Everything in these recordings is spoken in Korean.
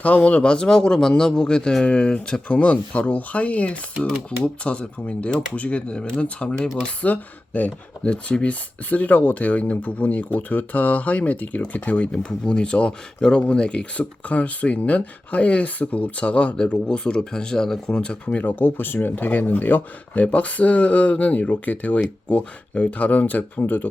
다음 오늘 마지막으로 만나보게 될 제품은 바로 하이에스 구급차 제품인데요. 보시게 되면은 잠리버스 네, 네, GB3라고 되어 있는 부분이고 도요타 하이메딕 이렇게 되어 있는 부분이죠. 여러분에게 익숙할 수 있는 하이에스 구급차가 네, 로봇으로 변신하는 그런 제품이라고 보시면 되겠는데요. 네, 박스는 이렇게 되어 있고 여기 다른 제품들도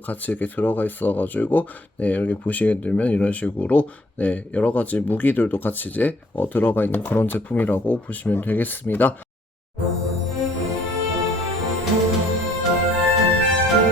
같이 이렇게 들어가 있어가지고 네, 이렇게 보시게 되면 이런 식으로 네, 여러 가지 무기들도 같이 이제 어, 들어가 있는 그런 제품이라고 보시면 되겠습니다.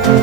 전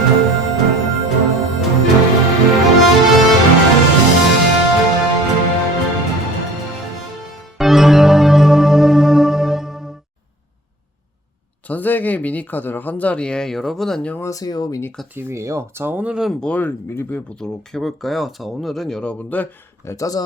세계 미니카들 한 자리에 여러분 안녕하세요 미니카 TV예요. 자 오늘은 뭘 리뷰해 보도록 해볼까요? 자 오늘은 여러분들 네, 짜잔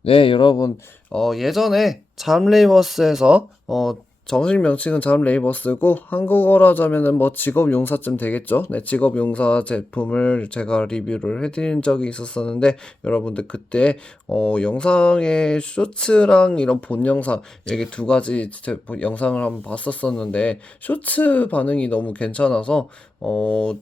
네 여러분 어, 예전에 잠레이버스에서 어, 정식 명칭은 잠레이버스고 한국어로 하자면은 뭐 직업 용사쯤 되겠죠. 네 직업 용사 제품을 제가 리뷰를 해드린 적이 있었었는데 여러분들 그때 어, 영상의 쇼츠랑 이런 본 영상 이렇게 두 가지 제- 영상을 한번 봤었었는데 쇼츠 반응이 너무 괜찮아서 어,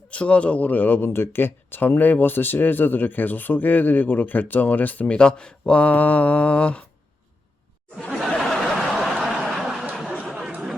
추가적으로 여러분들께 잠레이버스 시리즈들을 계속 소개해드리기로 결정을 했습니다. 와.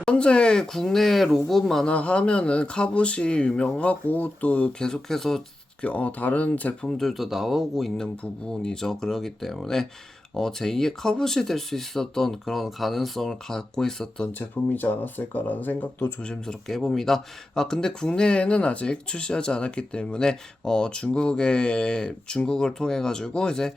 현재 국내 로봇 만화 하면은 카봇이 유명하고 또 계속해서 그, 어, 다른 제품들도 나오고 있는 부분이죠. 그렇기 때문에 어, 제2의 카봇이 될 수 있었던 그런 가능성을 갖고 있었던 제품이지 않았을까라는 생각도 조심스럽게 해봅니다. 아, 근데 국내에는 아직 출시하지 않았기 때문에 어, 중국에 중국을 통해 가지고 이제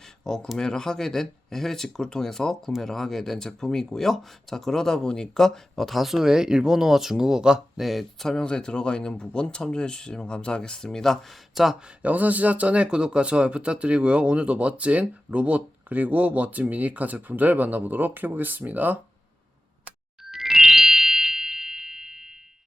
어, 구매를 하게 된 해외 직구를 통해서 구매를 하게 된 제품이고요. 자, 그러다 보니까 어, 다수의 일본어와 중국어가 네, 설명서에 들어가 있는 부분 참조해 주시면 감사하겠습니다. 자, 영상 시작 전에 구독과 좋아요 부탁드리고요. 오늘도 멋진 로봇 그리고 멋진 미니카 제품들 만나보도록 해보겠습니다.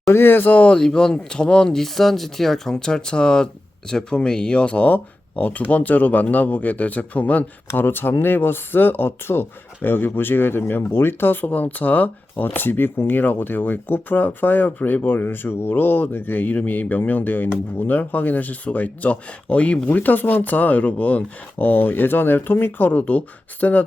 그리해서 이번 저번 닛산 GTR 경찰차 제품에 이어서 어, 두 번째로 만나보게 될 제품은 바로 잠리버스 어, 2 여기 보시게 되면 모리타 소방차 어, GB02라고 되어 있고 프라, 파이어 브레이버 이런 식으로 이렇게 이름이 명명되어 있는 부분을 확인하실 수가 있죠. 어, 이 모리타 소방차 여러분 어, 예전에 토미카로도 스테나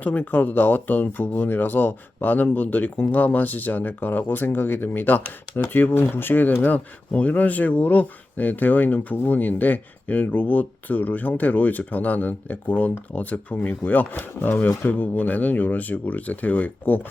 토미카로도 나왔던 부분이라서 많은 분들이 공감하시지 않을까라고 생각이 듭니다. 어, 뒤에 부분 보시게 되면 어, 이런 식으로 네, 되어 있는 부분인데 로봇으로 형태로 이제 변하는 네, 그런 어, 제품이고요. 그다음에 옆에 부분에는 이런 식으로 이제 되어 있고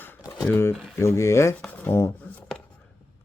요- 여기에 어,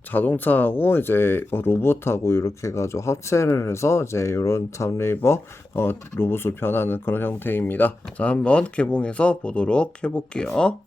자동차하고 이제 어, 로봇하고 이렇게 해가지고 합체를 해서 이제 이런 잠레이버 어, 로봇으로 변하는 그런 형태입니다. 자, 한번 개봉해서 보도록 해볼게요.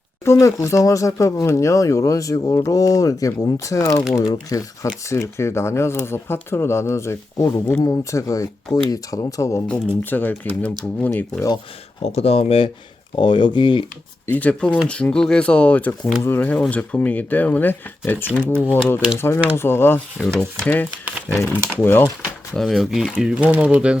제품의 구성을 살펴보면요, 이런 식으로 이렇게 몸체하고 이렇게 같이 이렇게 나뉘어져서 파트로 나눠져 있고 로봇 몸체가 있고 이 자동차 원본 몸체가 이렇게 있는 부분이고요. 어, 그 다음에 어, 여기 이 제품은 중국에서 이제 공수를 해온 제품이기 때문에 네, 중국어로 된 설명서가 이렇게 네, 있고요. 그 다음에 여기 일본어로 된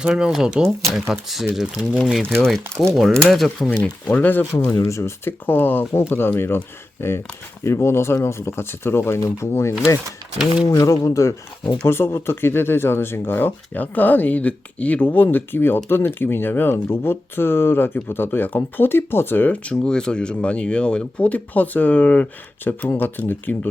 설명서도 네, 같이 이제 동봉이 되어 있고 원래 제품이니 원래 제품은 이런 식으로 스티커하고 그 다음에 이런 예, 일본어 설명서도 같이 들어가 있는 부분인데 오 여러분들 어, 벌써부터 기대되지 않으신가요? 약간 이, 느, 이 로봇 느낌이 어떤 느낌이냐면 로봇라기보다도 약간 4D 퍼즐 중국에서 요즘 많이 유행하고 있는 4D 퍼즐 제품 같은 느낌도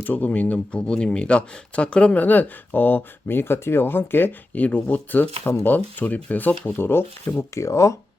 조금 있는 부분입니다. 자 그러면은 어, 미니카 TV와 함께 이 로봇 한번 조립해서 보도록 해볼게요.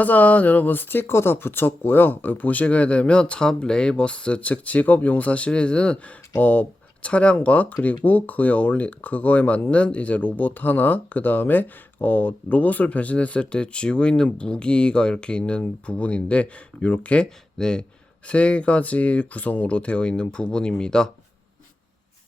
짜잔 여러분 스티커 다 붙였고요 보시게 되면 잡 레이버스 즉 직업 용사 시리즈는 어 차량과 그리고 그에 어울리 그거에 맞는 이제 로봇 하나 그 다음에 어 로봇을 변신했을 때 쥐고 있는 무기가 이렇게 있는 부분인데 이렇게 네 세 가지 구성으로 되어 있는 부분입니다.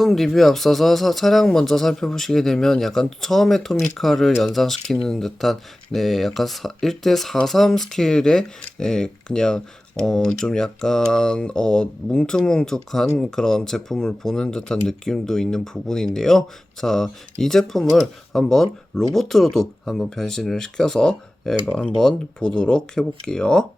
제품 리뷰에 앞서서 사- 차량 먼저 살펴보시게 되면 약간 처음에 토미카를 연상시키는 듯한 네 약간 1대 43 스케일의 네 그냥 어 좀 약간 어 뭉툭뭉툭한 그런 제품을 보는 듯한 느낌도 있는 부분인데요. 자, 이 제품을 한번 로봇으로도 한번 변신을 시켜서 예, 한번 보도록 해볼게요.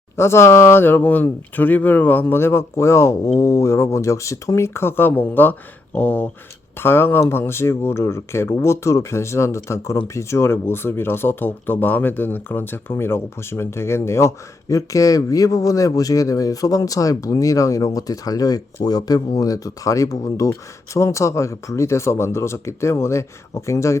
짜잔 여러분. 조립을 한번 해봤고요. 오 여러분. 역시 토미카가 뭔가 어 다양한 방식으로 이렇게 로봇으로 변신한 듯한 그런 비주얼의 모습이라서 더욱더 마음에 드는 그런 제품이라고 보시면 되겠네요 이렇게 위에 부분에 보시게 되면 소방차의 문이랑 이런 것들이 달려있고 옆에 부분에 또 다리 부분도 소방차가 이렇게 분리돼서 만들어졌기 때문에 어, 굉장히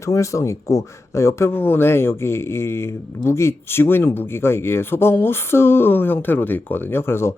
통일성 있고 옆에 부분에 여기 이 무기 쥐고 있는 무기가 이게 소방 호스 형태로 돼 있거든요. 그래서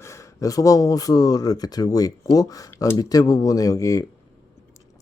소방 호스를 이렇게 들고 있고 그다음 밑에 부분에 여기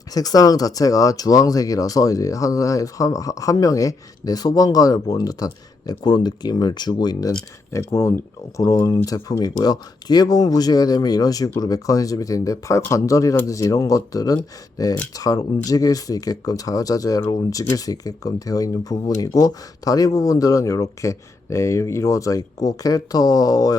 색상 자체가 주황색이라서 이제 한, 한, 한 명의 네, 소방관을 보는 듯한 네, 그런 느낌을 주고 있는 네, 그런 그런 제품이고요. 뒤에 부분 보시게 되면 이런 식으로 메커니즘이 되는데 팔 관절이라든지 이런 것들은 네, 잘 움직일 수 있게끔 자유자재로 움직일 수 있게끔 되어 있는 부분이고 다리 부분들은 이렇게 네, 이루어져 있고 캐릭터의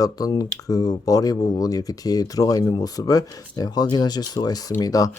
어떤 그 머리 부분이 이렇게 뒤에 들어가 있는 모습을 네, 확인하실 수가 있습니다.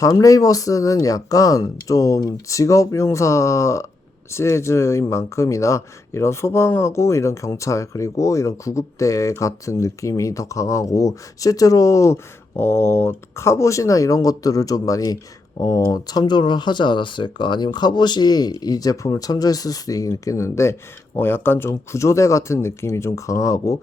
잠레이버스는 약간 좀 직업용사 시리즈인 만큼이나 이런 소방하고 이런 경찰 그리고 이런 구급대 같은 느낌이 더 강하고 실제로 어 카봇이나 이런 것들을 좀 많이 어 참조를 하지 않았을까. 아니면 카봇이 이 제품을 참조했을 수도 있겠는데 어 약간 좀 구조대 같은 느낌이 좀 강하고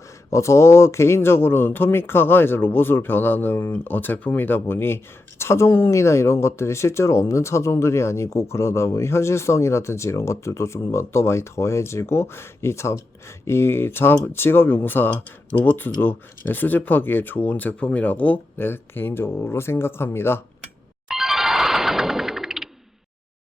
어 저 개인적으로는 토미카가 이제 로봇으로 변하는 어 제품이다 보니 차종이나 이런 것들이 실제로 없는 차종들이 아니고 그러다 보니 현실성이라든지 이런 것들도 좀 더 많이 더해지고 이 잡, 이 잡, 직업 용사 로봇도 네, 수집하기에 좋은 제품이라고 네, 개인적으로 생각합니다.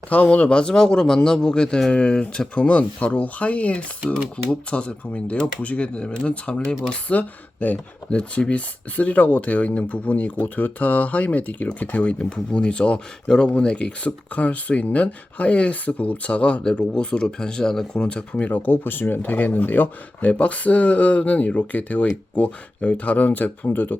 다음 오늘 마지막으로 만나보게 될 제품은 바로 하이에스 구급차 제품인데요. 보시게 되면은 잠레버스 네, 네, GB3라고 되어 있는 부분이고 도요타 하이메딕 이렇게 되어 있는 부분이죠. 여러분에게 익숙할 수 있는 하이에스 구급차가 네, 로봇으로 변신하는 그런 제품이라고 보시면 되겠는데요. 네, 박스는 이렇게 되어 있고 여기 다른 제품들도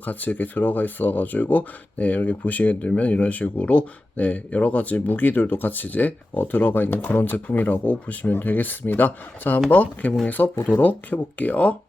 같이 이렇게 들어가 있어가지고 네, 여기 보시게 되면 이런 식으로 네, 여러 가지 무기들도 같이 이제 어, 들어가 있는 그런 제품이라고 보시면 되겠습니다. 자, 한번 개봉해서 보도록 해볼게요.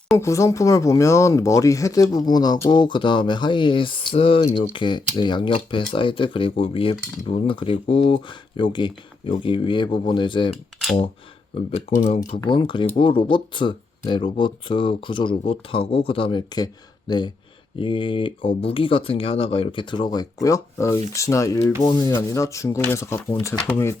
구성품을 보면 머리 헤드 부분하고 그 다음에 하이에스 이렇게 네, 양옆에 사이드 그리고 위에 부분 그리고 여기 여기 위에 부분에 이제 어 메꾸는 부분 그리고 로보트 네 로보트 구조 로봇하고 그 다음에 이렇게 네 이 어, 무기 같은 게 하나가 이렇게 들어가 있고요. 어, 역시나 일본이 아니라 중국에서 갖고 온 제품이기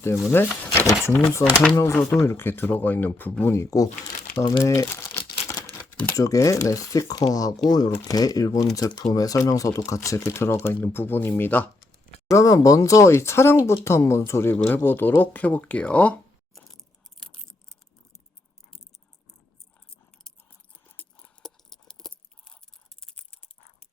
때문에 어, 중국산 설명서도 이렇게 들어가 있는 부분이고 그다음에 이쪽에 네, 스티커하고 이렇게 일본 제품의 설명서도 같이 이렇게 들어가 있는 부분입니다. 그러면 먼저 이 차량부터 한번 조립을 해보도록 해볼게요.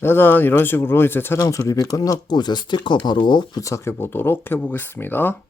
짜잔 이런 식으로 이제 차량 조립이 끝났고 이제 스티커 바로 부착해 보도록 해보겠습니다.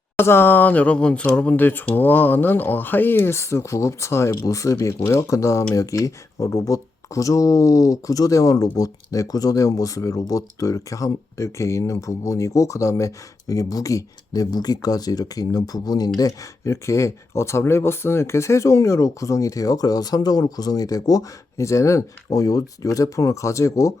짜잔 여러분. 저 여러분들이 좋아하는 어, 하이에스 구급차의 모습이고요. 그 다음에 여기 어, 로봇 구조 구조대원 로봇. 네 구조대원 모습의 로봇도 이렇게 한 이렇게 있는 부분이고 그 다음에 여기 무기. 네 무기까지 이렇게 있는 부분인데 이렇게 어, 잡레이버스는 이렇게 세 종류로 구성이 돼요. 그래서 3종으로 구성이 되고 이제는 어, 요, 요 제품을 가지고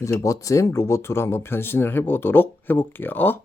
이제 멋진 로봇으로 한번 변신을 해보도록 해볼게요.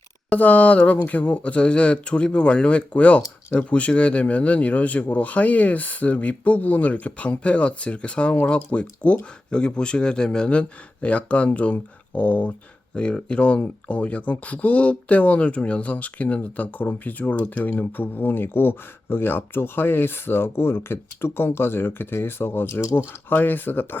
짜잔 여러분 개봉 저 이제 조립을 완료했고요. 네, 보시게 되면은 이런 식으로 하이에스 윗부분을 이렇게 방패같이 이렇게 사용을 하고 있고 여기 보시게 되면은 약간 좀 어 이런 어 약간 구급대원을 좀 연상시키는 듯한 그런 비주얼로 되어 있는 부분이고 여기 앞쪽 하이에이스하고 이렇게 뚜껑까지 이렇게 되어 있어가지고 하이에이스가 딱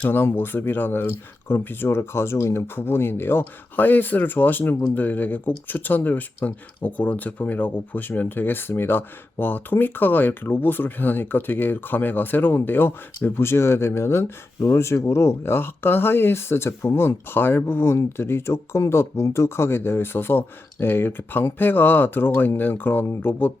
변한 모습이라는 그런 비주얼을 가지고 있는 부분인데요. 하이에이스를 좋아하시는 분들에게 꼭 추천드리고 싶은 뭐 그런 제품이라고 보시면 되겠습니다. 와 토미카가 이렇게 로봇으로 변하니까 되게 감회가 새로운데요. 보시게 되면은 이런 식으로 약간 하이에이스 제품은 발 부분들이 조금 더 뭉툭하게 되어 있어서 네, 이렇게 방패가 들어가 있는 그런 로봇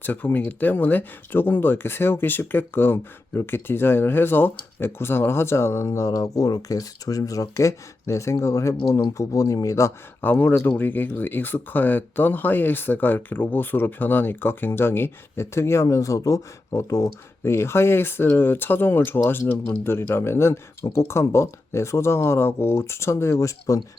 제품이기 때문에 조금 더 이렇게 세우기 쉽게끔 이렇게 디자인을 해서 네, 구상을 하지 않았나라고 이렇게 조심스럽게 네, 생각을 해보는 부분입니다. 아무래도 우리에게 익숙했던 하이에이스가 이렇게 로봇으로 변하니까 굉장히 네, 특이하면서도 어, 또이 하이에이스 차종을 좋아하시는 분들이라면은 꼭 한번 네, 소장하라고 추천드리고 싶은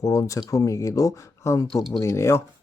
그런 제품이기도 한 부분이네요.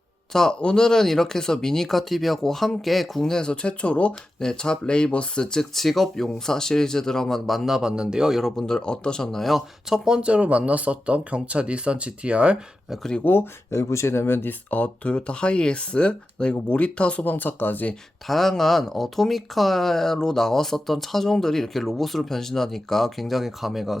자, 오늘은 이렇게 해서 미니카 TV하고 함께 국내에서 최초로 네, 잡 레이버스 즉 직업 용사 시리즈 드라마 만나봤는데요. 여러분들 어떠셨나요? 첫 번째로 만났었던 경차 닛산 GTR 그리고 여기 보시게 되면 니, 어, 토요타 하이에스 그리고 모리타 소방차까지 다양한 어, 토미카로 나왔었던 차종들이 이렇게 로봇으로 변신하니까 굉장히 감회가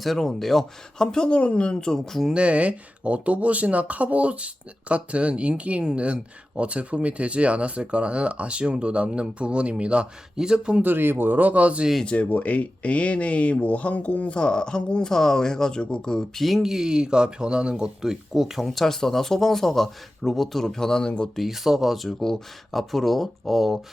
새로운데요. 한편으로는 좀 국내에 어, 또봇이나 카봇 같은 인기 있는 있는 어, 제품이 되지 않았을까라는 아쉬움도 남는 부분입니다. 이 제품들이 뭐 여러 가지 이제 뭐 A, ANA 뭐 항공사 항공사 해가지고 그 비행기가 변하는 것도 있고 경찰서나 소방서가 로봇으로 변하는 것도 있어가지고 앞으로 어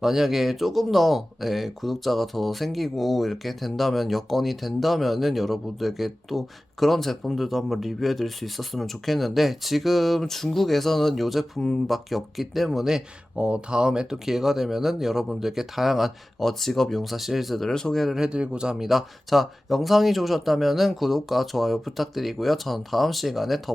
만약에 조금 더 예, 구독자가 더 생기고 이렇게 된다면 여건이 된다면은 여러분들에게 또 그런 제품들도 한번 리뷰해 드릴 수 있었으면 좋겠는데 지금 중국에서는 이 제품밖에 없기 때문에 어 다음에 또 기회가 되면은 여러분들께 다양한 어 직업 용사 시리즈들을 소개를 해드리고자 합니다. 자 영상이 좋으셨다면은 구독과 좋아요 부탁드리고요. 저는 다음 시간에 더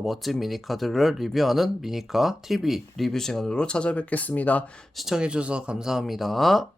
멋진 미니카들을 리뷰하는 미니카 TV 리뷰 시간으로 찾아뵙겠습니다. 시청해주셔서 감사합니다.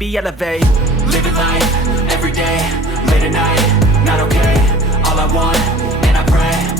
elevate. Living life every day, late at night, not okay. All I want, and I pray,